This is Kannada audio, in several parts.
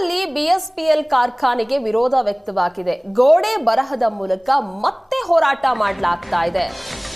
ಕೊಪ್ಪಳದಲ್ಲಿ ಬಿಎಸ್ಪಿಎಲ್ ಕಾರ್ಖಾನೆಗೆ ವಿರೋಧ ವ್ಯಕ್ತವಾಗಿದೆ. ಗೋಡೆ ಬರಹದ ಮೂಲಕ ಮತ್ತೆ ಹೋರಾಟ ಮಾಡಲಾಗ್ತಾ ಇದೆ.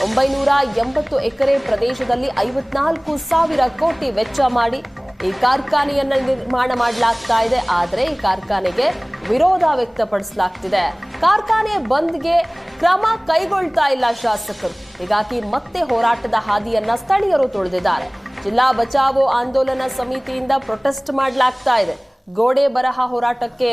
ಒಂಬೈನೂರ ಎಂಬತ್ತು ಎಕರೆ ಪ್ರದೇಶದಲ್ಲಿ ಐವತ್ನಾಲ್ಕು ಸಾವಿರ ಕೋಟಿ ವೆಚ್ಚ ಮಾಡಿ ಈ ಕಾರ್ಖಾನೆಯನ್ನ ನಿರ್ಮಾಣ ಮಾಡಲಾಗ್ತಾ ಇದೆ. ಆದರೆ ಈ ಕಾರ್ಖಾನೆಗೆ ವಿರೋಧ ವ್ಯಕ್ತಪಡಿಸಲಾಗ್ತಿದೆ. ಕಾರ್ಖಾನೆ ಬಂದ್ಗೆ ಕ್ರಮ ಕೈಗೊಳ್ತಾ ಇಲ್ಲ ಶಾಸಕರು. ಹೀಗಾಗಿ ಮತ್ತೆ ಹೋರಾಟದ ಹಾದಿಯನ್ನ ಸ್ಥಳೀಯರು ತೊಳೆದಿದ್ದಾರೆ. ಜಿಲ್ಲಾ ಬಚಾವೋ ಆಂದೋಲನ ಸಮಿತಿಯಿಂದ ಪ್ರೊಟೆಸ್ಟ್ ಮಾಡಲಾಗ್ತಾ ಇದೆ. ಗೋಡೆ ಬರಹ ಹೋರಾಟಕ್ಕೆ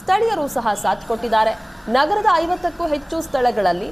ಸ್ಥಳೀಯರು ಸಹ ಸಾಥ್ ಕೊಟ್ಟಿದ್ದಾರೆ. ನಗರದ ಐವತ್ತಕ್ಕೂ ಹೆಚ್ಚು ಸ್ಥಳಗಳಲ್ಲಿ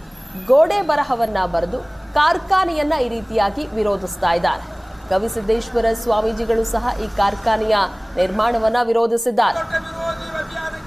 ಗೋಡೆ ಬರಹವನ್ನ ಬರೆದು ಕಾರ್ಖಾನೆಯನ್ನ ಈ ರೀತಿಯಾಗಿ ವಿರೋಧಿಸ್ತಾ ಇದ್ದಾರೆ. ಕವಿಸಿದ್ದೇಶ್ವರ ಸ್ವಾಮೀಜಿಗಳು ಸಹ ಈ ಕಾರ್ಖಾನೆಯ ನಿರ್ಮಾಣವನ್ನ ವಿರೋಧಿಸಿದ್ದಾರೆ.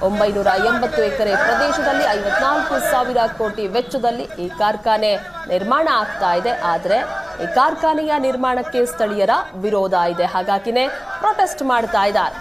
ಒಂಬೈನೂರ ಎಂಬತ್ತು ಎಕರೆ ಪ್ರದೇಶದಲ್ಲಿ ಐವತ್ನಾಲ್ಕು ಸಾವಿರ ಕೋಟಿ ವೆಚ್ಚದಲ್ಲಿ ಈ ಕಾರ್ಖಾನೆ ನಿರ್ಮಾಣ ಆಗ್ತಾ ಇದೆ. ಆದರೆ ಈ ಕಾರ್ಖಾನೆಯ ನಿರ್ಮಾಣಕ್ಕೆ ಸ್ಥಳೀಯರ ವಿರೋಧ ಇದೆ. ಹಾಗಾಗಿನೇ ಪ್ರೊಟೆಸ್ಟ್ ಮಾಡ್ತಾ ಇದ್ದಾರೆ.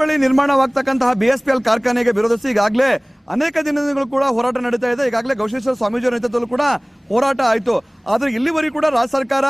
ಬಳಿ ನಿರ್ಮಾಣವಾಗ್ತಕ್ಕಂತಹ ಬಿ ಎಸ್ ಪಿ ಎಲ್ ಕಾರ್ಖಾನೆಗೆ ವಿರೋಧಿಸಿ ಈಗಾಗಲೇ ಅನೇಕ ದಿನಗಳು ಕೂಡ ಹೋರಾಟ ನಡೀತಾ ಇದೆ. ಈಗಾಗಲೇ ಗೌಶೇಶ್ವರ ಸ್ವಾಮೀಜಿಯವರ ನೇತೃತ್ವದಲ್ಲೂ ಕೂಡ ಹೋರಾಟ ಆಯಿತು. ಆದರೆ ಇಲ್ಲಿವರೆಗೂ ಕೂಡ ರಾಜ್ಯ ಸರ್ಕಾರ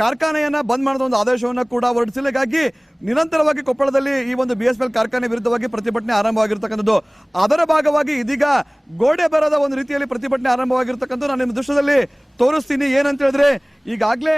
ಕಾರ್ಖಾನೆಯನ್ನ ಬಂದ್ ಮಾಡಿದ ಒಂದು ಆದೇಶವನ್ನು ಕೂಡ ಹೊರಡಿಸಿಲ್ಲ. ಹೀಗಾಗಿ ನಿರಂತರವಾಗಿ ಕೊಪ್ಪಳದಲ್ಲಿ ಈ ಒಂದು ಬಿ ಎಸ್ ಪಿ ಎಲ್ ಕಾರ್ಖಾನೆ ವಿರುದ್ಧವಾಗಿ ಪ್ರತಿಭಟನೆ ಆರಂಭವಾಗಿರ್ತಕ್ಕಂಥದ್ದು. ಅದರ ಭಾಗವಾಗಿ ಇದೀಗ ಗೋಡೆ ಬರದ ಒಂದು ರೀತಿಯಲ್ಲಿ ಪ್ರತಿಭಟನೆ ಆರಂಭವಾಗಿರ್ತಕ್ಕಂಥದ್ದು. ನಾನು ನಿಮ್ಮ ದೃಶ್ಯದಲ್ಲಿ ತೋರಿಸ್ತೀನಿ. ಏನಂತ ಹೇಳಿದ್ರೆ, ಈಗಾಗಲೇ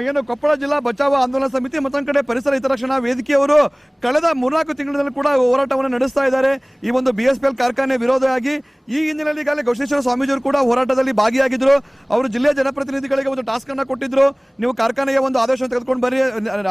ಏನು, ಕೊಪ್ಪಳ ಜಿಲ್ಲಾ ಬಚಾವ ಆಂದೋಲನ ಸಮಿತಿ ಮತ್ತೊಂದು ಕಡೆ ಪರಿಸರ ಹಿತರಕ್ಷಣಾ ವೇದಿಕೆಯವರು ಕಳೆದ ಮೂರ್ನಾಲ್ಕು ತಿಂಗಳಲ್ಲಿ ಕೂಡ ಹೋರಾಟವನ್ನು ನಡೆಸ್ತಾ ಇದ್ದಾರೆ. ಈ ಒಂದು ಬಿ ಎಸ್ ಪಿ ಎಲ್ ಕಾರ್ಖಾನೆ ವಿರೋಧವಾಗಿ ಈ ಹಿನ್ನೆಲೆಯಲ್ಲಿ ಈಗಾಗಲೇ ಗೌಶೇಶ್ವರ ಸ್ವಾಮೀಜಿಯವರು ಕೂಡ ಹೋರಾಟದಲ್ಲಿ ಭಾಗಿಯಾಗಿದ್ದರು ಅವರು ಜಿಲ್ಲೆಯ ಜನಪ್ರತಿನಿಧಿಗಳಿಗೆ ಒಂದು ಟಾಸ್ಕ್ ಅನ್ನು ಕೊಟ್ಟಿದ್ರು. ನೀವು ಕಾರ್ಖಾನೆಯ ಒಂದು ಆದೇಶವನ್ನು ತೆಗೆದುಕೊಂಡು ಬರ್ರಿ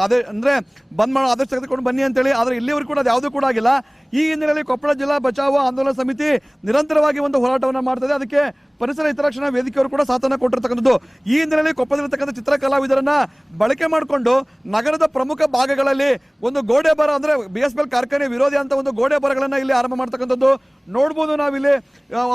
ಅದೇ ಅಂದ್ರೆ ಬಂದ್ ಮಾಡೋ ಆದೇಶ ತೆಗೆದುಕೊಂಡು ಬನ್ನಿ ಅಂತೇಳಿ. ಆದರೆ ಇಲ್ಲಿವರೆಗೂ ಕೂಡ ಅದು ಯಾವುದೂ ಕೂಡ ಆಗಿಲ್ಲ. ಈ ಹಿನ್ನೆಲೆಯಲ್ಲಿ ಕೊಪ್ಪಳ ಜಿಲ್ಲಾ ಬಚಾವ ಆಂದೋಲನ ಸಮಿತಿ ನಿರಂತರವಾಗಿ ಒಂದು ಹೋರಾಟವನ್ನು ಮಾಡ್ತದೆ. ಅದಕ್ಕೆ ಪರಿಸರ ಹಿತರಕ್ಷಣಾ ವೇದಿಕೆಯವರು ಕೂಡ ಸಾಥನ್ನು ಕೊಟ್ಟಿರತಕ್ಕಂಥದ್ದು. ಈ ಹಿನ್ನೆಲೆಯಲ್ಲಿ ಕೊಪ್ಪದಲ್ಲಿರ್ತಕ್ಕಂಥ ಚಿತ್ರ ಕಲಾವಿದರನ್ನ ಬಳಕೆ ಮಾಡಿಕೊಂಡು ನಗರದ ಪ್ರಮುಖ ಭಾಗಗಳಲ್ಲಿ ಒಂದು ಗೋಡೆ ಬರ ಅಂದ್ರೆ ಬಿ ಎಸ್ ಎಲ್ ಕಾರ್ಖಾನೆ ವಿರೋಧಿ ಅಂತ ಒಂದು ಗೋಡೆ ಬರಗಳನ್ನು ಇಲ್ಲಿ ಆರಂಭ ಮಾಡ್ತಕ್ಕಂಥದ್ದು. ನೋಡ್ಬೋದು ನಾವಿಲ್ಲಿ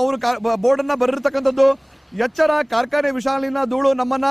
ಅವರು ಬೋರ್ಡ್ ಅನ್ನ ಬರೆದಿರ್ತಕ್ಕಂಥದ್ದು. ಎಚ್ಚರ, ಕಾರ್ಖಾನೆ ವಿಶಾಲಿನ ಧೂಳು ನಮ್ಮನ್ನ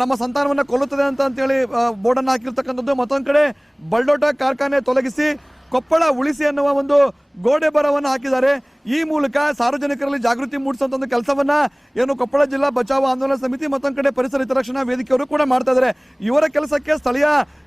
ನಮ್ಮ ಸಂತಾನವನ್ನ ಕೊಲ್ಲುತ್ತದೆ ಅಂತ, ಅಂತೇಳಿ ಬೋರ್ಡನ್ನು ಹಾಕಿರ್ತಕ್ಕಂಥದ್ದು. ಮತ್ತೊಂದು ಕಡೆ ಬಲ್ಡೋಟ ಕಾರ್ಖಾನೆ ತೊಲಗಿಸಿ ಕೊಪ್ಪಳ ಉಳಿಸಿ ಅನ್ನುವ ಒಂದು ಗೋಡೆ ಬರವನ್ನು ಹಾಕಿದ್ದಾರೆ. ಈ ಮೂಲಕ ಸಾರ್ವಜನಿಕರಲ್ಲಿ ಜಾಗೃತಿ ಮೂಡಿಸುವಂತ ಒಂದು ಕೆಲಸವನ್ನ ಏನು ಕೊಪ್ಪಳ ಜಿಲ್ಲಾ ಬಚಾವ ಆಂದೋಲನ ಸಮಿತಿ ಮತ್ತೊಂದು ಕಡೆ ಪರಿಸರ ಹಿತರಕ್ಷಣಾ ವೇದಿಕೆಯವರು ಕೂಡ ಮಾಡ್ತಾ ಇದ್ದಾರೆ. ಇವರ ಕೆಲಸಕ್ಕೆ ಸ್ಥಳೀಯ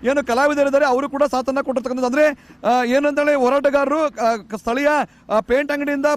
ಏನು ಕಲಾವಿದರಿದ್ದಾರೆ, ಅವರು ಕೂಡ ಸಾಥನ್ನ ಕೊಟ್ಟಿರ್ತಕ್ಕಂಥದ್ದು. ಅಂದ್ರೆ ಏನಂತೇಳಿ ಹೋರಾಟಗಾರರು ಸ್ಥಳೀಯ ಪೇಂಟ್ ಅಂಗಡಿಯಿಂದ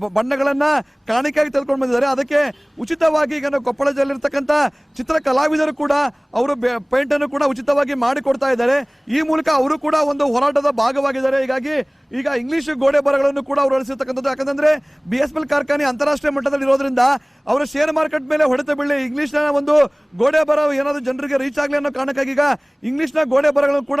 ಬಣ್ಣಗಳನ್ನ ಕಾಣಿಕೆಯಾಗಿ ತೆಗೆದುಕೊಂಡು ಬಂದಿದ್ದಾರೆ. ಅದಕ್ಕೆ ಉಚಿತವಾಗಿ ಈಗ ಕೊಪ್ಪಳ ಜಿಲ್ಲೆಯಲ್ಲಿರ್ತಕ್ಕಂಥ ಚಿತ್ರ ಕಲಾವಿದರು ಕೂಡ ಅವರು ಪೇಂಟ್ ಅನ್ನು ಕೂಡ ಉಚಿತವಾಗಿ ಮಾಡಿಕೊಡ್ತಾ ಇದ್ದಾರೆ. ಈ ಮೂಲಕ ಅವರು ಕೂಡ ಒಂದು ಹೋರಾಟದ ಭಾಗವಾಗಿದ್ದಾರೆ. ಹೀಗಾಗಿ ಈಗ ಇಂಗ್ಲಿಷ್ ಗೋಡೆ ಬರಗಳನ್ನು ಕೂಡ ಅವರು ಅಳಿಸಿರ್ತಕ್ಕಂಥದ್ದು. ಯಾಕಂದ್ರೆ ಬಿ ಎಸ್ ಎಲ್ ಕಾರ್ಖಾನೆ ಅಂತಾರಾಷ್ಟ್ರೀಯ ಮಟ್ಟದಲ್ಲಿ ಇರೋದ್ರಿಂದ ಅವರ ಶೇರ್ ಮಾರ್ಕೆಟ್ ಮೇಲೆ ಹೊಡೆತ ಬೀಳಿ ಇಂಗ್ಲಿಷ್ನ ಒಂದು ಗೋಡೆ ಬರ ಏನಾದರೂ ಜನರಿಗೆ ರೀಚ್ ಆಗಲಿ ಅನ್ನೋ ಕಾರಣಕ್ಕಾಗಿ ಈಗ ಇಂಗ್ಲಿಷ್ನ ಗೋಡೆ ಬರಗಳನ್ನು ಕೂಡ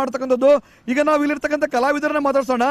ಮಾಡ್ತಕ್ಕಂಥದ್ದು. ಈಗ ನಾವು ಇಲ್ಲಿರ್ತಕ್ಕಂಥ ಕಲಾವಿದರನ್ನ ಮಾತಾಡ್ಸೋಣ.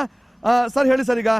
ಸರ್ ಹೇಳಿ ಸರ್ ಈಗ.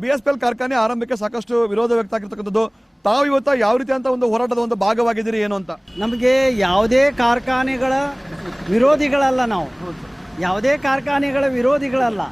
ಬಿ ಎಸ್ ಪಿ ಎಲ್ ಕಾರ್ಖಾನೆ ಆರಂಭಕ್ಕೆ ಸಾಕಷ್ಟು ವಿರೋಧ ವ್ಯಕ್ತ ಆಗಿರ್ತಕ್ಕಂಥದ್ದು ತಾವು ಇವತ್ತು ಯಾವ ರೀತಿ ಅಂತ ಒಂದು ಹೋರಾಟದ ಒಂದು ಭಾಗವಾಗಿದ್ದೀರಿ ಏನು ಅಂತ? ನಮಗೆ ಯಾವುದೇ ಕಾರ್ಖಾನೆಗಳ ವಿರೋಧಿಗಳಲ್ಲ ನಾವು. ಯಾವುದೇ ಕಾರ್ಖಾನೆಗಳ ವಿರೋಧಿಗಳಲ್ಲ.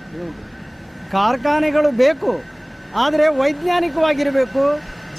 ಕಾರ್ಖಾನೆಗಳು ಬೇಕು, ಆದರೆ ವೈಜ್ಞಾನಿಕವಾಗಿರಬೇಕು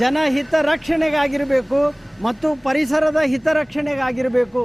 ಜನ ಹಿತರಕ್ಷಣೆಗಾಗಿರಬೇಕು ಮತ್ತು ಪರಿಸರದ ಹಿತರಕ್ಷಣೆಗಾಗಿರಬೇಕು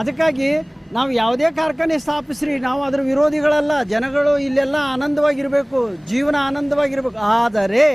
ಅದಕ್ಕಾಗಿ ನಾವು ಯಾವುದೇ ಕಾರ್ಖಾನೆ ಸ್ಥಾಪಿಸ್ರಿ, ನಾವು ಅದರ ವಿರೋಧಿಗಳಲ್ಲ, ಜನಗಳು ಇಲ್ಲೆಲ್ಲ ಆನಂದವಾಗಿರಬೇಕು, ಜೀವನ ಆನಂದವಾಗಿರಬೇಕು. ಆದರೆ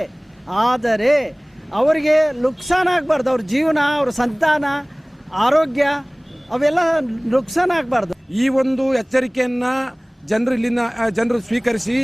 ಆದರೆ ಅವರಿಗೆ ನುಕ್ಸಾನ ಆಗಬಾರ್ದು, ಅವ್ರ ಜೀವನ, ಅವ್ರ ಸಂತಾನ, ಆರೋಗ್ಯ, ಅವೆಲ್ಲ ನುಕ್ಸಾನ ಆಗಬಾರ್ದು. ಈ ಒಂದು ಎಚ್ಚರಿಕೆಯನ್ನು ಜನರು ಇಲ್ಲಿನ ಜನರು ಸ್ವೀಕರಿಸಿ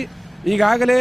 ಈಗಾಗಲೇ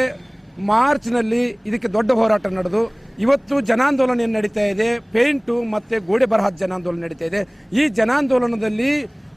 ಮಾರ್ಚ್ನಲ್ಲಿ ಇದಕ್ಕೆ ದೊಡ್ಡ ಹೋರಾಟ ನಡೆದು ಇವತ್ತು ಜನಾಂದೋಲನ ಏನು ನಡೀತಾ ಇದೆ, ಪೇಂಟು ಮತ್ತು ಗೋಡೆ ಬರಹದ ಜನಾಂದೋಲನ ನಡೀತಾ ಇದೆ. ಈ ಜನಾಂದೋಲನದಲ್ಲಿ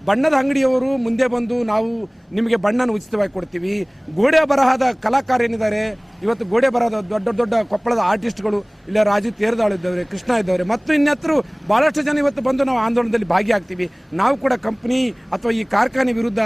ಬಣ್ಣದ ಅಂಗಡಿಯವರು ಮುಂದೆ ಬಂದು ನಾವು ನಿಮಗೆ ಬಣ್ಣನ ಉಚಿತವಾಗಿ ಕೊಡ್ತೀವಿ. ಗೋಡೆ ಬರಹದ ಕಲಾಕಾರ ಏನಿದ್ದಾರೆ ಇವತ್ತು ಗೋಡೆ ಬರಹದ ದೊಡ್ಡ ದೊಡ್ಡ ಕೊಪ್ಪಳದ ಆರ್ಟಿಸ್ಟ್ಗಳು ಇಲ್ಲ, ರಾಜು ತೇರದಾಳು ಇದ್ದವ್ರೆ, ಕೃಷ್ಣ ಇದ್ದವ್ರೆ, ಮತ್ತು ಇನ್ನೆತ್ತರು ಭಾಳಷ್ಟು ಜನ ಇವತ್ತು ಬಂದು ನಾವು ಆಂದೋಲನದಲ್ಲಿ ಭಾಗಿಯಾಗ್ತೀವಿ. ನಾವು ಕೂಡ ಕಂಪ್ನಿ ಅಥವಾ ಈ ಕಾರ್ಖಾನೆ ವಿರುದ್ಧ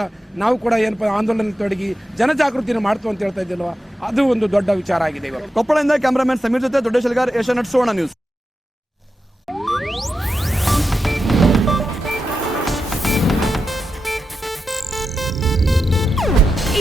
ನಾವು ಕೂಡ ಏನಪ್ಪ ಆಂದೋಲನ ತೊಡಗಿ ಜನಜಾಗೃತಿನ ಮಾಡ್ತು ಅಂತ ಹೇಳ್ತಾ ಇದ್ದಿಲ್ವಾ ಅದು ಒಂದು ದೊಡ್ಡ ವಿಚಾರ ಆಗಿದೆ ಇವಾಗ. ಕೊಪ್ಪಳದಿಂದ ಕ್ಯಾಮರಾಮನ್ ಸಮೀರ್ ಜೊತೆ ದೊಡ್ಡ ಶೆಲ್ಗಾರ್ ಏಷ್ಯಾನೆಟ್ ಸುವರ್ಣ ನ್ಯೂಸ್.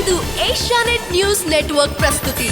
ಇದು ಏಷ್ಯಾನೆಟ್ ನ್ಯೂಸ್ ನೆಟ್ವರ್ಕ್ ಪ್ರಸ್ತುತಿ.